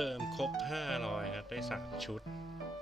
ติมครบ 500 ครับ ได้3ชุด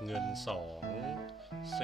เงิน 2 4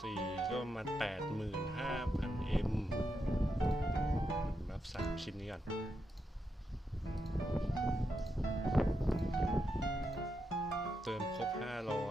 4 ก็มา 85,000 M รับ3ชิ้นนี้ก่อนเติมครบ 500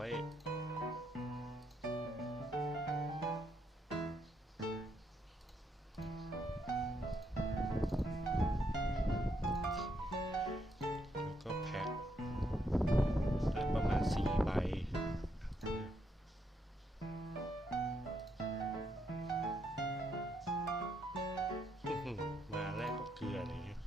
มาแรกก็เกลือเลยเนี่ย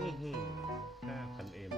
อื้อหือ5,000 M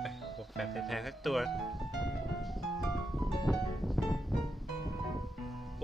ไปพวกแฟนแพงๆสักตัว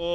โอ้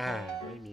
อ่าไม่มี